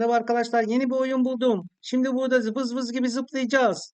Merhaba arkadaşlar yeni bir oyun buldum. Şimdi burada vız vız gibi zıplayacağız.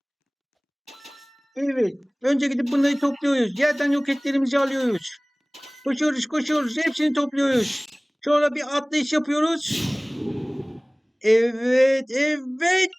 Evet. Önce gidip bunları topluyoruz. Yerden roketlerimizi alıyoruz. Koşuyoruz koşuyoruz. Hepsini topluyoruz. Sonra bir atlayış yapıyoruz. Evet evet.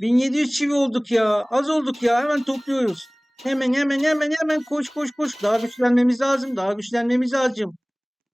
1700 çivi olduk ya. Az olduk ya. Hemen topluyoruz. Hemen hemen hemen hemen koş koş koş. Daha güçlenmemiz lazım. Daha güçlenmemiz lazım.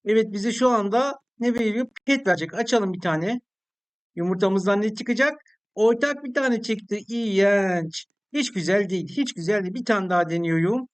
Evet bize şu anda ne veriyor? Pet verecek. Açalım bir tane. Yumurtamızdan ne çıkacak? Ortak bir tane çıktı. İğrenç. Hiç güzel değil. Hiç güzel değil. Bir tane daha deniyorum.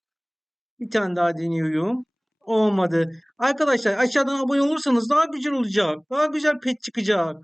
Bir tane daha deniyorum. Olmadı. Arkadaşlar aşağıdan abone olursanız daha güzel olacak. Daha güzel pet çıkacak.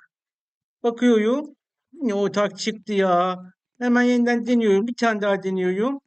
Bakıyorum. Ne ortak çıktı ya. Hemen yeniden deniyorum. Bir tane daha deniyorum.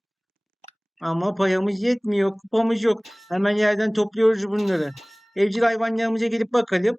Ama payamız yetmiyor. Kupamız yok. Hemen yerden topluyoruz bunları. Evcil hayvanlarımıza gelip bakalım.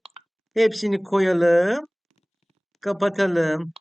Hepsini koyalım. Kapatalım.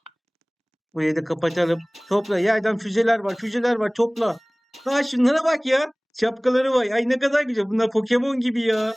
Burayı da kapatalım. Topla. Yerden füzeler var. Füzeler var. Topla. Ha şunlara bak ya. Şapkaları var. Ay ne kadar güzel. Bunlar Pokemon gibi ya.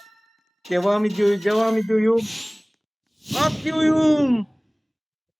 Devam ediyoruz. Devam ediyorum. Atlıyorum.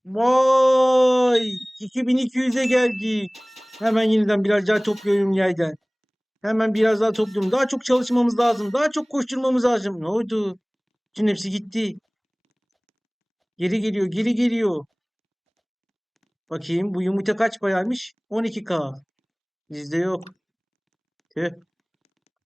Vay. 2200'e geldik. Hemen yeniden biraz daha topluyorum yerden. Hemen biraz daha topluyorum. Daha çok çalışmamız lazım. Daha çok koşturmamız lazım. Ne oldu? Bütün hepsi gitti. Geri geliyor, geri geliyor. Bakayım bu yumurta kaç paraymış? 12K. Bizde yok. Tüh.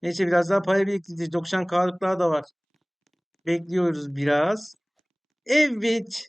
Neyse biraz daha para biriktireceğiz. 90K'lıklar da var. Bekliyoruz biraz. Evet.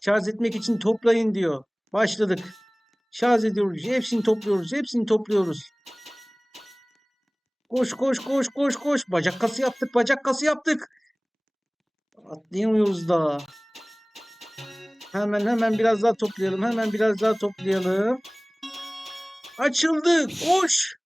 Şarj etmek için toplayın diyor. Başladık. Şarj ediyoruz. Hepsini topluyoruz. Hepsini topluyoruz. Koş koş koş koş koş. Bacak kası yaptık. Bacak kası yaptık. Atlayamıyoruz daha. Hemen hemen biraz daha toplayalım. Hemen biraz daha toplayalım. Açıldı. Koş.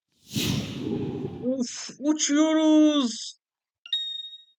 Uf, uçuyoruz.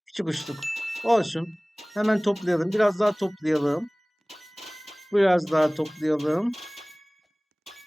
Küçük uçtuk. Olsun. Hemen toplayalım. Biraz daha toplayalım. Biraz daha toplayalım.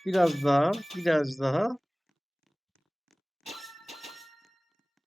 Biraz daha. Biraz daha.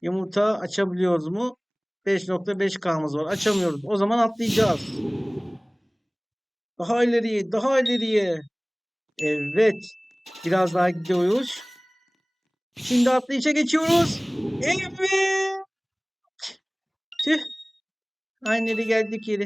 Yumurta açabiliyoruz mu? 5.5K'mız var. Açamıyoruz. O zaman atlayacağız. Daha ileriye, daha ileriye. Evet. Biraz daha gidiyoruz. Şimdi atlayışa geçiyoruz. Evet. Tüh. Aynı yere geldik yeri.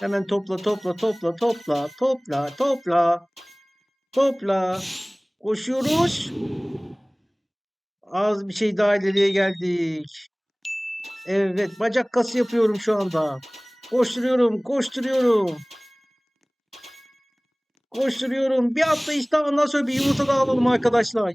Hemen topla, topla, topla, topla, topla, topla. Topla. Koşuyoruz. Az bir şey daha ileriye geldik. Evet, bacak kası yapıyorum şu anda. Koşturuyorum, koşturuyorum. Koşturuyorum. Bir atlayış daha ondan sonra bir yumurta daha alalım arkadaşlar.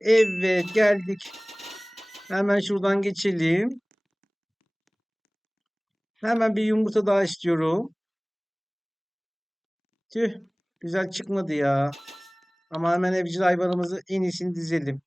Evet geldik. Hemen şuradan geçelim. Hemen bir yumurta daha istiyorum. Tüh. Güzel çıkmadı ya. Ama hemen evcil hayvanımızı en iyisini dizelim.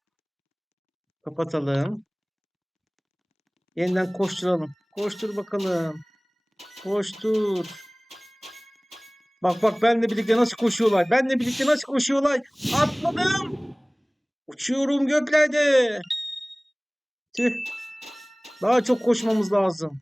Kapatalım. Yeniden koşturalım. Koştur bakalım. Koştur. Bak bak benle birlikte nasıl koşuyorlar. Benle birlikte nasıl koşuyorlar. Atladım. Uçuyorum göklerde. Tüh. Daha çok koşmamız lazım.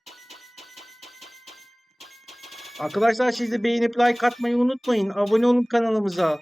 Arkadaşlar siz de beğenip like atmayı unutmayın. Abone olun kanalımıza.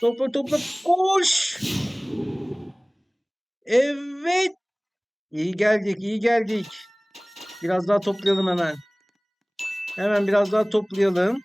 Topla topla koş. Evet. İyi geldik, iyi geldik. Biraz daha toplayalım hemen. Hemen biraz daha toplayalım.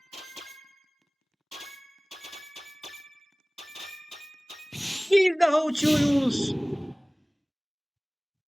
Bir daha uçuyoruz.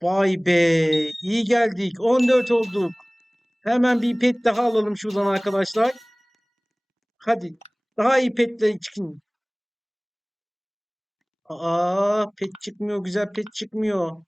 Vay be. iyi geldik. 14 olduk. Hemen bir pet daha alalım şuradan arkadaşlar. Hadi. Daha iyi petle çıkın. Aa, pet çıkmıyor. Güzel pet çıkmıyor.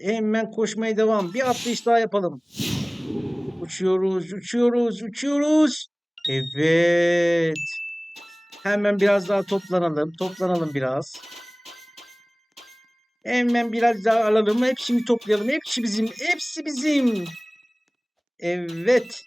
Hemen koşmaya devam. Bir atlayış daha yapalım. Uçuyoruz, uçuyoruz, uçuyoruz. Evet. Hemen biraz daha toplanalım. Toplanalım biraz. Hemen biraz daha alalım. Hepsini toplayalım. Hepsi bizim. Hepsi bizim. Evet.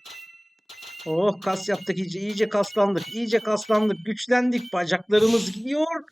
Oh kas yaptık iyice. iyice kaslandık. iyice kaslandık. Güçlendik. Bacaklarımız gidiyor.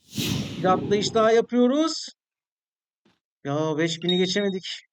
Bir atlayış daha yapıyoruz. Ya 5000'i geçemedik.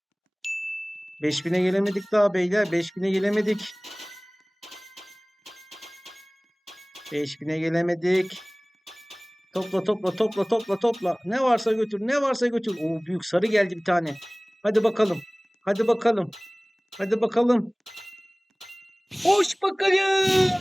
5000'e gelemedik daha beyler. 5000'e gelemedik. 5000'e gelemedik. Topla topla topla topla topla. Ne varsa götür. Ne varsa götür. Oo büyük sarı geldi bir tane. Hadi bakalım. Hadi bakalım. Hadi bakalım. Hoş bakalım.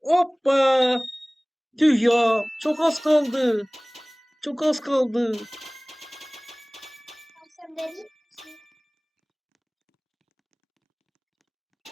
Hoppa. Tüh ya. Çok az kaldı. Çok az kaldı. Dedi.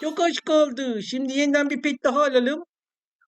Çok az kaldı. Şimdi yeniden bir pet daha alalım.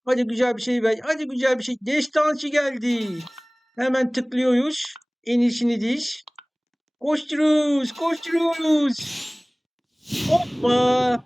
Hadi güzel bir şey ver. Hadi güzel bir şey. Destansı geldi. Hemen tıklıyoruz. En diş. Koşturuyoruz. Koşturuyoruz. Hoppa.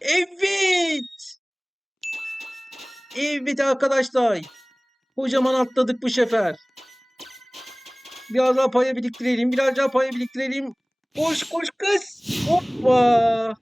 Evet. Evet arkadaşlar. Kocaman atladık bu sefer. Biraz daha paya biriktirelim. Biraz daha paya biriktirelim. Koş koş kız. Hoppa.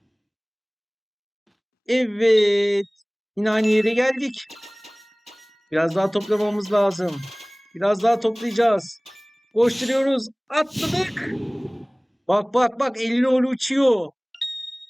Evet. Yine aynı yere geldik. Biraz daha toplamamız lazım. Biraz daha toplayacağız. Koşturuyoruz. Atladık. Bak bak bak 50 oğlu uçuyor.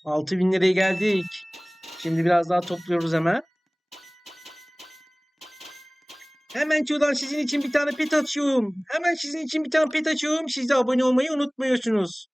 6000 liraya geldik. Şimdi biraz daha topluyoruz hemen. Hemen şuradan sizin için bir tane pet açıyorum. Hemen sizin için bir tane pet açıyorum. Siz de abone olmayı unutmuyorsunuz.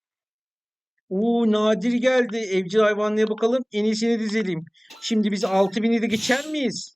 Oo nadir geldi. Evcil hayvanlığa bakalım. En iyisini dizelim. Şimdi biz 6000'i de geçer miyiz?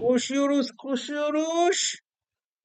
Koşuyoruz, koşuyoruz.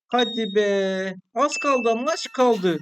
Hadi be. Az kaldı ama az kaldı.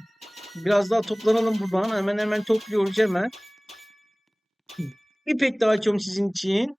Biraz daha toplanalım buradan. Hemen hemen topluyoruz hemen. Bir pet daha açıyorum sizin için.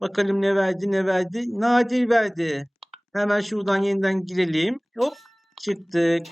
Bakalım ne verdi ne verdi. Nadir verdi. Hemen şuradan yeniden girelim. Hop çıktık.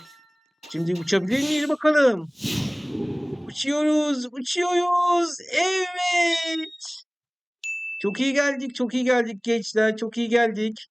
Şimdi uçabilir miyiz bakalım. Uçuyoruz, uçuyoruz. Evet. Çok iyi geldik, çok iyi geldik gençler. Çok iyi geldik.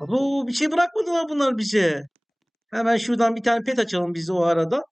Abo bir şey bırakmadılar bunlar bize. Hemen şuradan bir tane pet açalım biz o arada.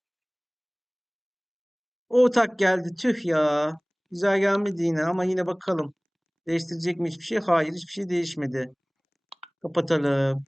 O tak geldi. Tüh ya. Güzel gelmedi yine ama yine bakalım. Değiştirecek mi hiçbir şey? Hayır hiçbir şey değişmedi. Kapatalım.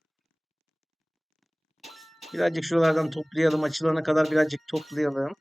Birazcık şuralardan toplayalım. Açılana kadar birazcık toplayalım.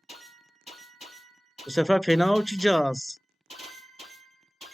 Bu sefer fena uçacağız.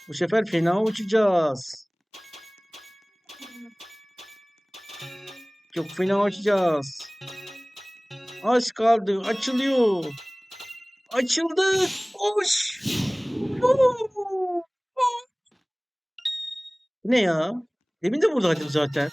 Bu sefer fena uçacağız. Çok fena uçacağız. Az kaldı. Açılıyor. Açıldı. Koş. Ne ya? Demin de buradaydım zaten.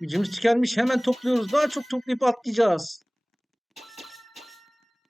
Gücümüz tükenmiş. Hemen topluyoruz. Daha çok toplayıp atlayacağız.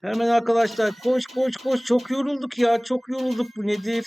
Hemen arkadaşlar koş koş koş. Çok yorulduk ya. Çok yorulduk. Bu nedir?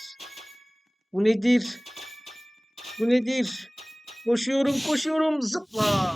Bu nedir? Bu nedir? Koşuyorum koşuyorum. Zıpla.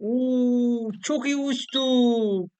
Oo, çok iyi uçtuk.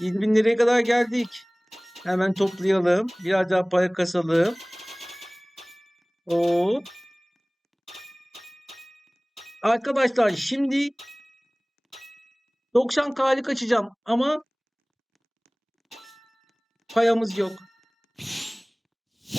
7000 liraya kadar geldik. Hemen toplayalım. Biraz daha para kasalım. Hop. Arkadaşlar şimdi 90 K'lık açacağım ama payamız yok.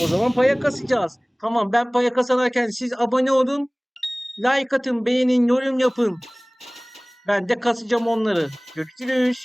O zaman paya kasacağız. Tamam ben paya kasanarken siz abone olun. Like atın, beğenin, yorum yapın. Ben de kasacağım onları. Görüşürüz.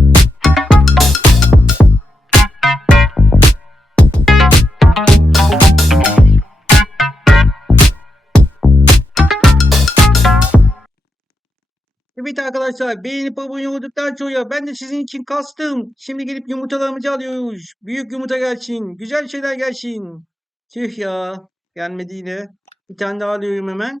Arkadaşlar beğenip abone olduktan sonra ben de sizin için kastım. Şimdi gelip yumurtalarımızı alıyoruz. Büyük yumurta gelsin. Güzel şeyler gelsin. Tüh ya. Gelmedi yine. Bir tane daha alıyorum hemen.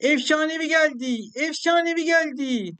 Efsanevi geldi. Efsanevi geldi.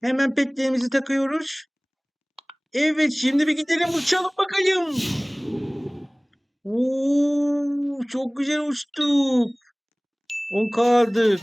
Hemen petlerimizi takıyoruz. Evet şimdi bir gidelim uçalım bakayım. Oo, çok güzel uçtuk. 10 kaldık.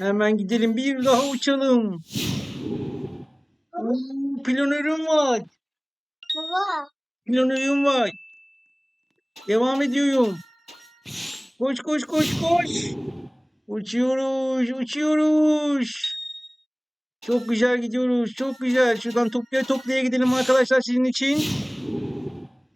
Hemen gidelim bir daha uçalım. Oo, planörüm var. Baba. Planörüm var. Devam ediyorum. Koş koş koş koş. Uçuyoruz, uçuyoruz. Çok güzel gidiyoruz, çok güzel. Şuradan toplaya toplaya gidelim arkadaşlar sizin için.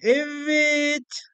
Evet.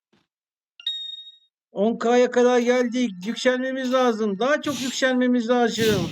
10K'ya kadar geldik. Yükselmemiz lazım. Daha çok yükselmemiz lazım.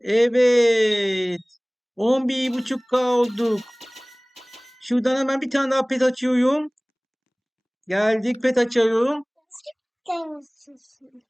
Evet. 11.5K olduk. Şuradan hemen bir tane daha pet açıyorum. Geldik pet açıyorum. Temizsin.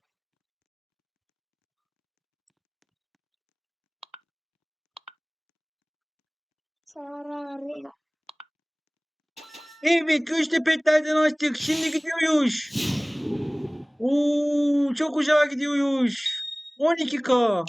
Evet köşte petlerden açtık. Şimdi gidiyoruz. Oo, çok uzağa gidiyoruz. 12K.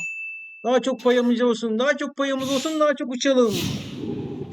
Daha çok payımız olsun. Daha çok payımız olsun. Daha çok uçalım.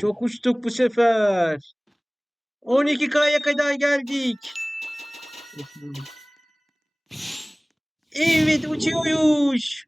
Çok uçtuk bu sefer. 12K'ya kadar geldik. Evet uçuyoruz.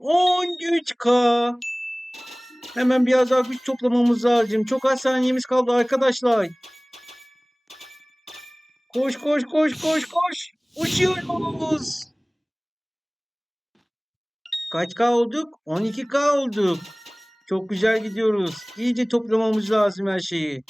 13K. Hemen biraz daha güç toplamamız lazım. Çok az saniyemiz kaldı arkadaşlar. Koş koş koş koş koş. Uçuyoruz. Kaç K olduk? 12K olduk. Çok güzel gidiyoruz. İyice toplamamız lazım her şeyi.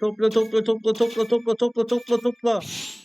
Topla topla topla topla topla topla topla topla.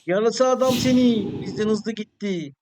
Yarasa adam seni. Bizden hızlı gitti.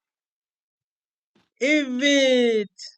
Evet.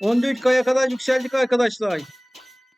14K'ya kadar yükseldik arkadaşlar.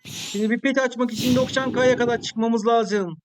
Şimdi bir pet açmak için 90K'ya kadar çıkmamız lazım.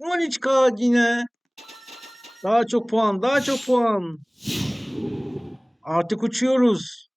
13K yine. Daha çok puan, daha çok puan. Artık uçuyoruz.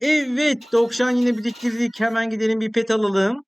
Evet, 90 yine biriktirdik. Hemen gidelim bir pet alalım.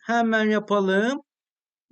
Hemen yapalım.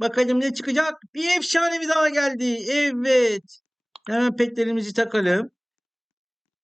Bakalım ne çıkacak? Bir efsanevi daha geldi. Evet. Hemen petlerimizi takalım.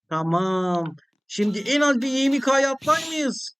Tamam. Şimdi en az bir 20k yapar mıyız?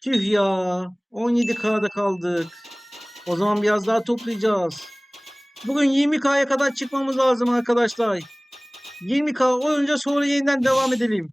Tüh ya. 17k'da kaldık. O zaman biraz daha toplayacağız. Bugün 20k'ya kadar çıkmamız lazım arkadaşlar. 20k olunca sonra yeniden devam edelim.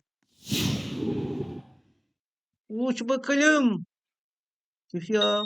Uç bakalım. Tüh ya.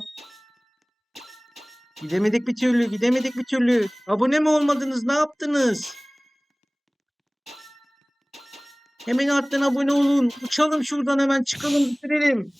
Gidemedik bir türlü, gidemedik bir türlü. Abone mi olmadınız? Ne yaptınız? Hemen alttan abone olun. Uçalım şuradan hemen çıkalım bitirelim.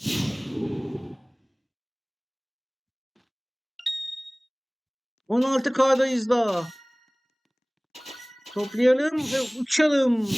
On altı K'dayız daha. Toplayalım ve uçalım.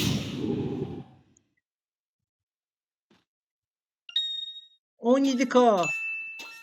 On yedi K.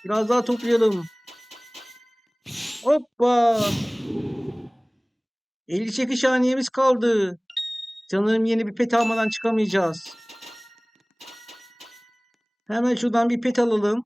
Biraz daha toplayalım. Hoppa. 58 saniyemiz kaldı. Sanırım yeni bir pet almadan çıkamayacağız. Hemen şuradan bir pet alalım.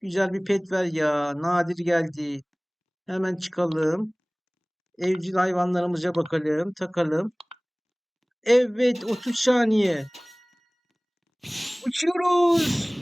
Güzel bir pet ver ya. Nadir geldi. Hemen çıkalım. Evcil hayvanlarımıza bakalım. Takalım. Evet 30 saniye. Uçuyoruz.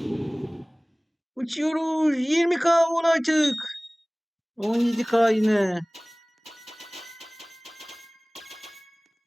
Uçuyoruz. 20k ol artık. 17k yine.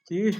Tüh.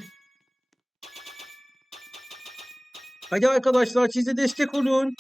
Hadi arkadaşlar siz de destek olun.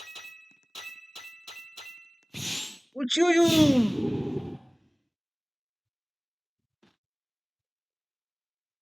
Uçuyorum.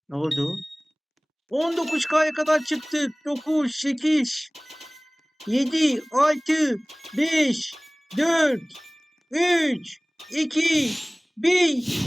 Ne oldu? 19K'ya kadar çıktık. 9, 8, 7, 6, 5, 4, 3, 2, 1.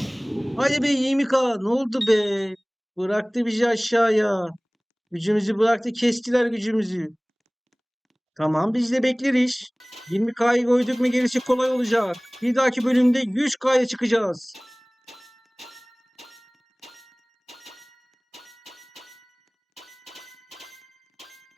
Hadi be 20K. Ne oldu be? Bıraktı bizi aşağıya. Gücümüzü bıraktı. Kestiler gücümüzü. Tamam biz de bekleriz. 20K'yı koyduk mu gerisi kolay olacak. Bir dahaki bölümde 100K'ya çıkacağız.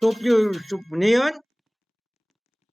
Topluyoruz. Bu ne ya?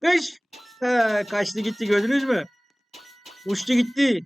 Kış. He, kaçtı gitti gördünüz mü? Uçtu gitti.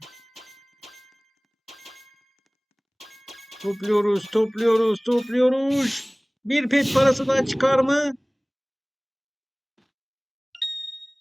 Topluyoruz, topluyoruz, topluyoruz. Bir pet parası daha çıkar mı?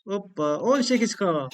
Hoppa 18k.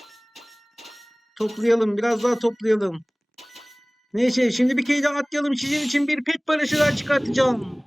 Toplayalım biraz daha toplayalım. Neyse şimdi bir kere daha atlayalım. Sizin için bir pet parası daha çıkartacağım.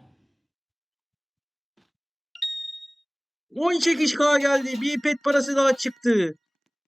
18k geldi. Bir pet parası daha çıktı.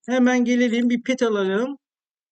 Hemen gelelim bir pet alalım.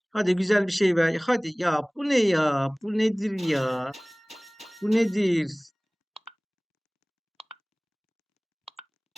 Hadi güzel bir şey ver. Hadi ya bu ne ya? Bu nedir ya? Bu nedir?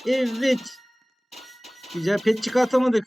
Evet. Güzel pet çıkartamadık.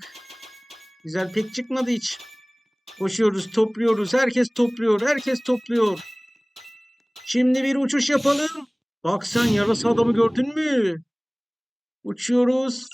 Güzel pet çıkmadı hiç. Koşuyoruz, topluyoruz. Herkes topluyor. Herkes topluyor. Şimdi bir uçuş yapalım. Bak sen yarasa adamı gördün mü? Uçuyoruz.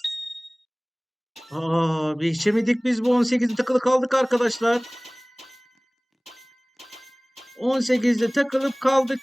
Aa, geçemedik biz bu 18'de takılı kaldık arkadaşlar. 18'de takılıp kaldık.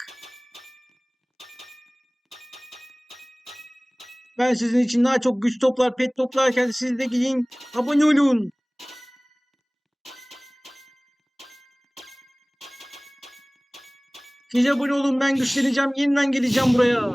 Ben sizin için daha çok güç toplar, pet toplarken siz de gidin abone olun. Siz abone olun ben güçleneceğim. Yeniden geleceğim buraya.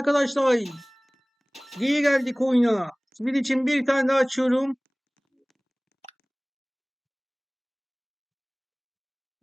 Arkadaşlar. Geri geldik oyuna. Sizin için bir tane daha açıyorum.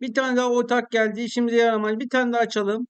Bir tane daha ortak geldi. Şimdi yaramaz. Bir tane daha açalım.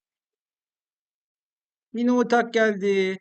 Yine ortak geldi.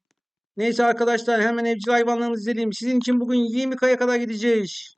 Neyse arkadaşlar hemen evcil hayvanlarımızı izleyelim. Sizin için bugün 20K'ya kadar gideceğiz.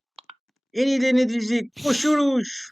En iyilerini dizdik. Koşuyoruz.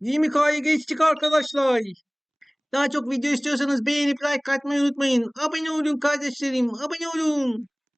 20K'yı geçtik arkadaşlar. Daha çok video istiyorsanız beğenip like atmayı unutmayın. Abone olun kardeşlerim. Abone olun.